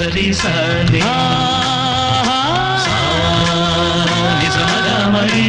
சரி சாணி நிசமகமரி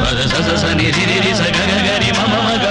பத சச சனி ரிரி சககரி மம மக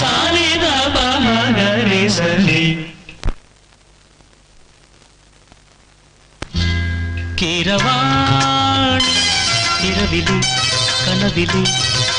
சாணி தப மகரி சனி கீரவாணி இரவிலே கனவிலே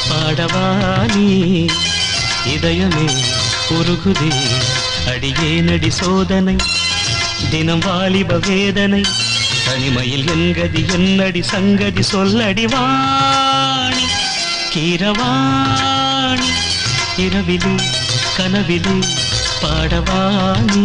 பாடவானி இதயமே உருகுதே அடியே நடி சோதனை தினம் வாலிப வேதனை தனிமையில் எங்கதி என்னடி சங்கதி சொல்லடி வாணி கீரவாணி இரவிலே கனவிலே பாடவானி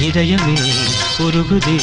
இதயமே உருகுதே.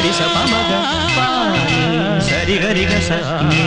గరిస పమగ పాని సరి గరి గస நீ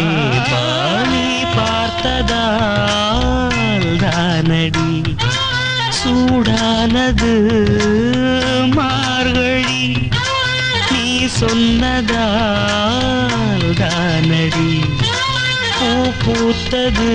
பாணி பார்த்ததால் தானடி சூடானது மார்கழி நீ சொன்னதால் தானடி பூ பூத்தது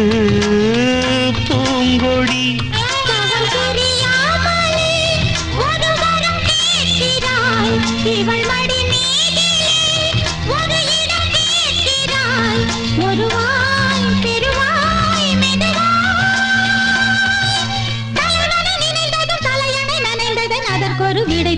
பூங்கொடி தவம் புரியாமலே ஒரு வரம் கேட்கிறாய். இவள்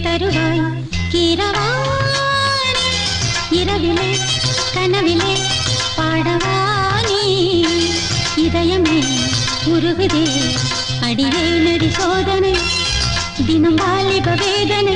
தருவாய். கீரவானி இரவிலே கனவிலே பாடவானி இதயமே உருகுதே அடியே நடி சோதனை. தினம் வாலிப வேதனை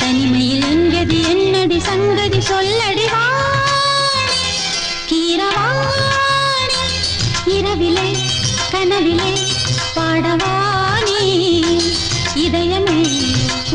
தனிமையில் எங்கதி என்னடி சங்கதி சொல்லடி வாணி கீரவாணி இரவிலே கனவிலே பாடவா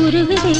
உருகுதே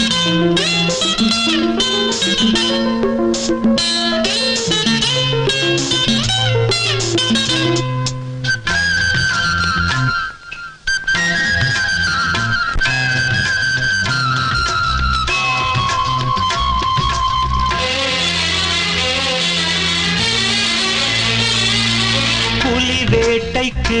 புலி வேட்டைக்கு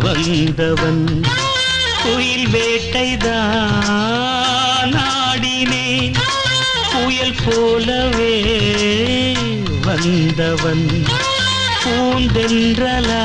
வந்தவன். குயில் வேட்டைதான் ஆடினேன். புயல் போலவே வந்தவன். பூந்தென்றலா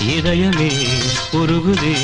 இதயமே உருகுதே.